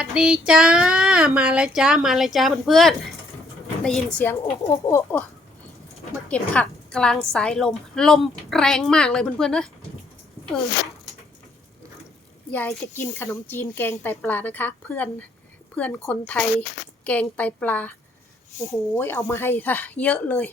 วัสดีจ้า มาแล้วจ้า มาแล้วจ้าเพื่อนๆ ได้ยินเสียงโอ้โอ้โอ้โอ้มาเก็บผักกลางสายลม ลมแรงมากเลยเพื่อนๆเนอะเออยายจะกินขนมจีนแกงไตปลานะคะ เพื่อนเพื่อนคนไทยแกงไตปลา โอ้โห เอามาให้ค่ะเยอะเลย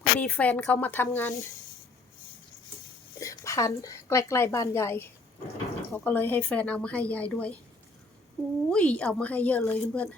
พอดีแฟนเขามาทำงาน พันใกล้ๆบ้านยายเขาก็เลยให้แฟนเอามาให้ยายด้วย อุ้ยเอามาให้เยอะเลยเพื่อน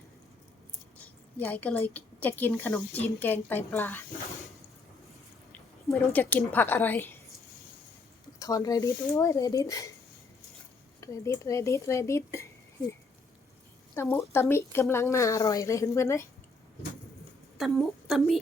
ๆยายก็เลยจะกินขนมจีนแกงไตปลา ไม่รู้จะกินผักอะไร ถอนเรดิตโอ้ยเรดิตเรดิตเรดิตเรดิตตะมุตะมิกำลังน่าอร่อยเลยเพื่อนๆเลยตะมุตะมิ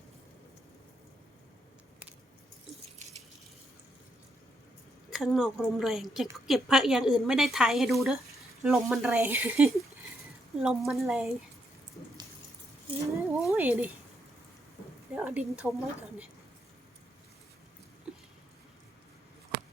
ข้างนอกลมแรง จะเก็บผักอย่างอื่นไม่ได้ถ่ายให้ดูเด้อ ลมมันแรง ลมมันแรงเอ้ยโอ้ยดิเดี๋ยวเอาดินทมไว้ก่อนเนี่ย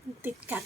มันติดกัน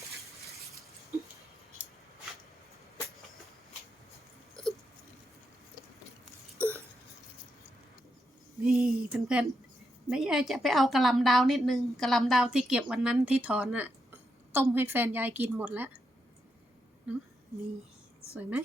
นี่เพื่อนๆนายยายจะไปเอากระลำดาวนิดนึงกระลำดาวที่เก็บวันนั้นที่ถอนอะต้มให้แฟนยายกินหมดแล้วเนอะนี่ สวยไหม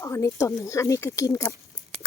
อ๋ออันนี้ต้นหนึ่งอันนี้ก็กินกับ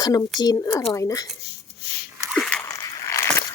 ขนมจีนอร่อยนะ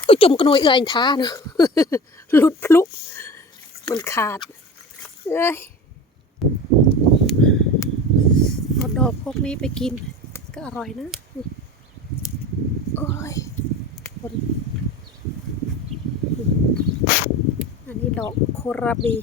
อุ้ยจมกระนวยเอือยท้าเนอะหลุดพลุมันขาด เอ้ยเอาดอกพวกนี้ไปกิน ก็อร่อยนะ โอ้ยคนอันนี้ดอกโคราบี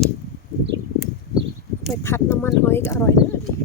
ผัดน้ำมันหอยก็อร่อยนะอันนี้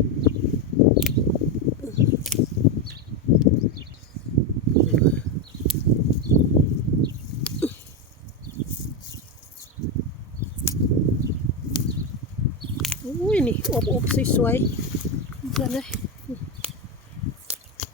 อุ้ยนี่อบอบสวยๆเพื่อนเลย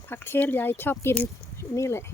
ผักเทศยายชอบกินนนี้แหละ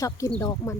ชอบกินดอกมัน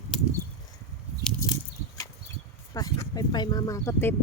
ไป ไปไปมามาก็เต็ม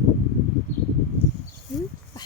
อืมไป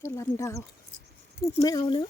ก็ ลำดาว ไม่เอาแล้ว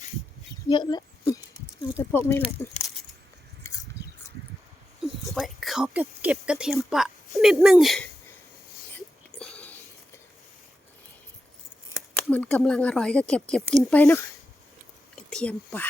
เยอะแล้ว เอาแต่พวกนี้แหละไปขอเก็เก็บกระเทียมปะนิดนึง มันกำลังอร่อยก็เก็บเก็บกินไปเนาะกระเทียมป่า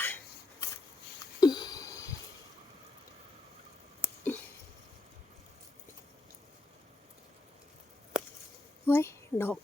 เฮ้ย ดอก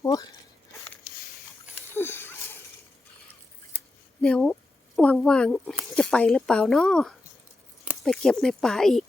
โอ้ เดี๋ยวว่างๆจะไปหรือเปล่าเนาะไปเก็บในป่าอีก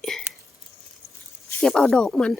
เก็บเอาดอกมัน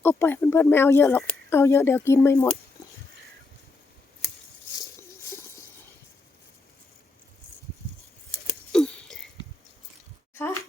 เอาไปเพื่อนๆไม่เอาเยอะหรอก เอาเยอะเดี๋ยวกินไม่หมด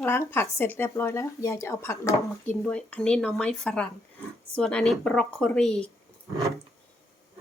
ล้างผักเสร็จเรียบร้อยแล้ว ยายจะเอาผักดองมากินด้วย อันนี้หน่อไม้ฝรั่ง ส่วนอันนี้บรอกโคลี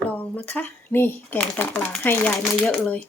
ดองนะคะ นี่แกงไตปลาให้ยายมาเยอะเลย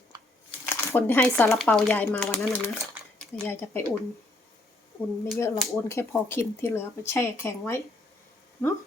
คนที่ให้ซาลาเปายายมาวันนั้นนะนะแต่ยายจะไปอุ่น อุ่นไม่เยอะหรอกอุ่นแค่พอกินที่เหลือไปแช่แข็งไว้ เนาะ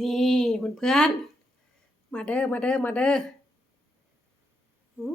นี่เพื่อนๆมาเด้อมาเด้อมาเด้ออื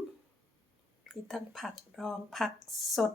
มีทั้งผักดองผักสด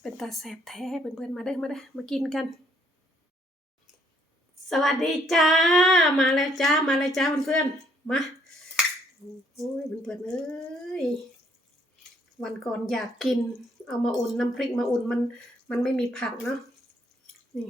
เป็นตาแสบแท้เพื่อนๆมาเด้มาเด้มากินกัน สวัสดีจ้า มาแล้วจ้ามาแล้วจ้าเพื่อนๆมาโอ้ยเพื่อนๆเอ้ยวันก่อนอยากกิน เอามาอุ่นน้ำพริกมาอุ่นมันมันไม่มีผักเนาะนี่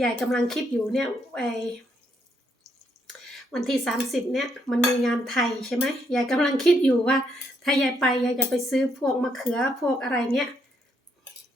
ยายกำลังคิดอยู่เนี่ยไอ วันที่สามสิบเนี่ยมันมีงานไทยใช่ไหมยายกำลังคิดอยู่ว่า ถ้ายายไปยายจะไปซื้อพวกมะเขือพวกอะไรเนี้ย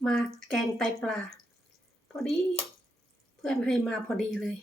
มาแกงไตปลา พอดี เพื่อนให้มาพอดีเลย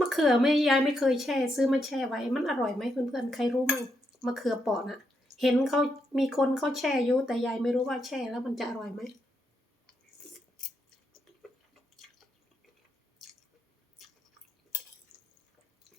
มะเขือไม่ยายไม่เคยแช่ ซื้อมาแช่ไว้ มันอร่อยไหมเพื่อนๆใครรู้มั่งมะเขือเปาะน่ะเห็นเขามีคนเขาแช่อยู่แต่ยายไม่รู้ว่าแช่แล้วมันจะอร่อยไหม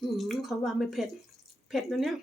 อืมเขาว่าไม่เผ็ด เผ็ดนะเนี่ย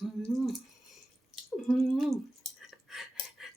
อืมอืม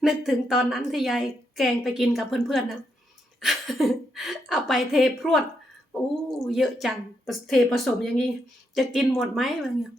นึกถึงตอนนั้นที่ยายแกงไปกินกับเพื่อนๆนะ เอาไปเทพรวด โอ้เยอะจัง เทผสมอย่างนี้ จะกินหมดไหมอะไรเงี้ย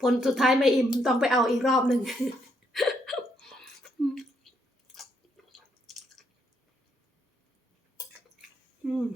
ผลสุดท้ายไม่อิ่มต้องไปเอาอีกรอบหนึ่งอืม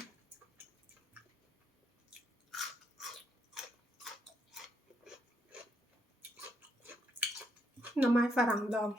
หน่อไม้ฝรั่งดอง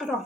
อร่อย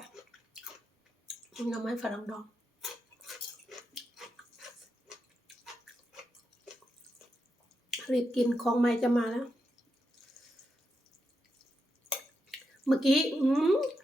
หน่อไม้ฝรั่งดองรีบกินของใหม่จะมาแล้ว เมื่อกี้อื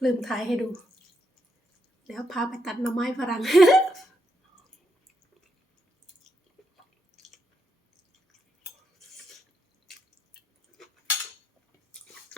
ลืมถ่ายให้ดูเดี๋ยวพาไปตัดหน่อไม้ฝรั่ง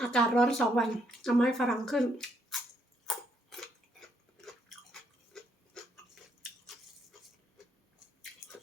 อากาศร้อนสองวันหน่อไม้ฝรั่งขึ้น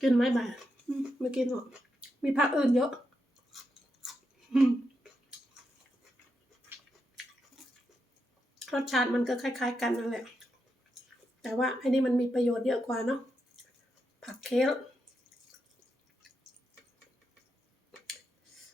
กินไหมบ่ายไม่กินหรอกมีผักอื่นเยอะรสชาติมันก็คล้าย ๆ กันนั่นแหละ แต่ว่าอันนี้มันมีประโยชน์เยอะกว่าเนาะ ผักเคล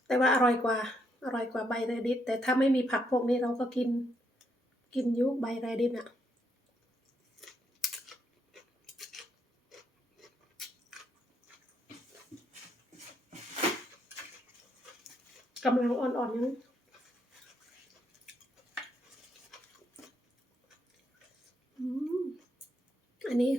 แต่ว่าอร่อยกว่า อร่อยกว่าใบเรดิสแต่ถ้าไม่มีผักพวกนี้เราก็กิน กินยุใบเรดิสอะกำลังอ่อนๆอยู่นอันนี้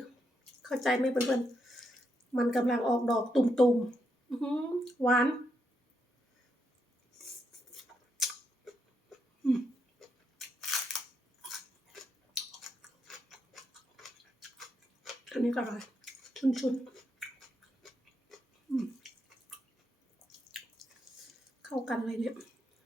เข้าใจไหมเพื่อนๆ มันกำลังออกดอกตุ่มๆหวานันนี้ก็อร่อย ชุนชุนเข้ากันเลยเนี่ย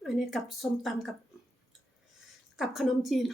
อันนี้กับส้มตำกับ กับขนมจีน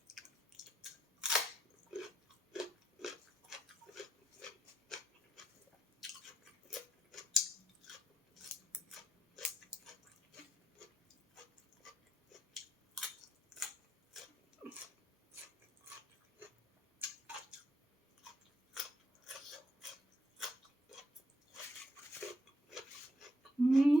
อืม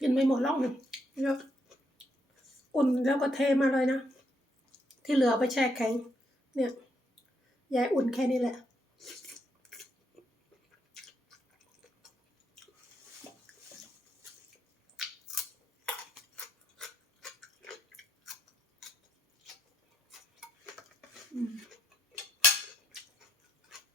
กิน ไม่หมดหรอกเนี่ยเยอะอุ่นแล้วก็เทมาเลยนะ ที่เหลือไปแช่แข็ง เนี่ย ยายอุ่นแค่นี้แหละ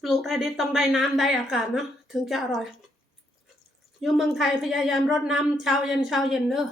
ปลูกได้ดีต้องได้น้ำได้อากาศนะถึงจะอร่อย อยู่เมืองไทยพยายามรดน้ำเช้าเย็นเช้าเย็นเนอะ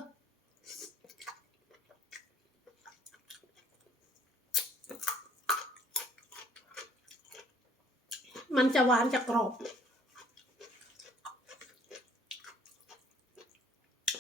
มันจะหวานจะกรอบ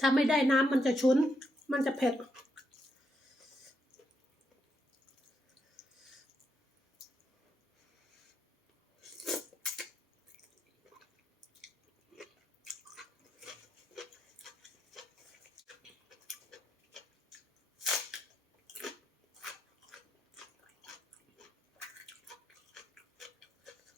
ถ้าไม่ได้น้ำมันจะชุน มันจะเผ็ด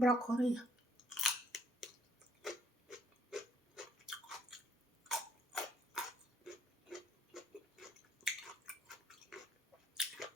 บรอกโคลี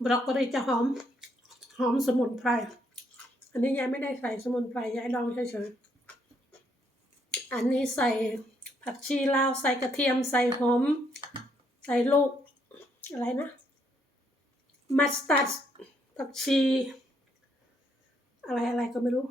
บรอกโคลีจะหอม หอมสมุนไพร อันนี้ยายไม่ได้ใส่สมุนไพรยายลองเฉยๆ อันนี้ใส่ผักชีลาวใส่กระเทียมใส่หอม ใส่ลูก อะไรนะ มัสตาร์ดผักชี อะไรอะไรก็ไม่รู้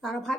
สารพัด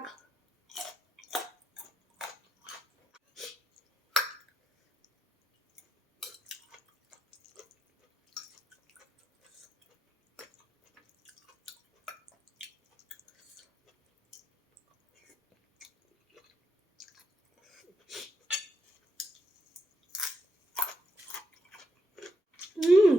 อืม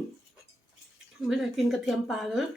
ไม่ได้กินกระเทียมป่าเลย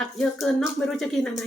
ผักเยอะเกินเนาะไม่รู้จะกินอะไร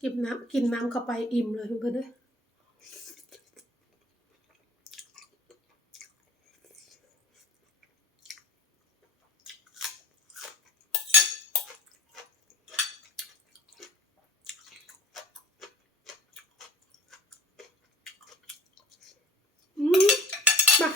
กินน้ำกินน้ำเข้าไปอิ่มเลยเพื่อนๆเลยอืมมา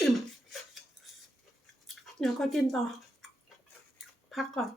อิ่ม เดี๋ยกินต่อ พักก่อน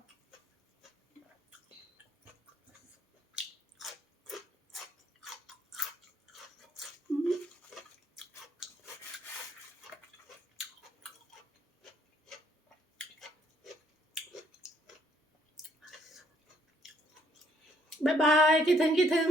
บายบาย คิดถึงคิดถึง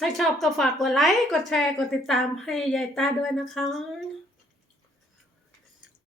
ถ้าชอบก็ฝากกดไลค์ กดแชร์ กดติดตามให้ยายตาด้วยนะคะ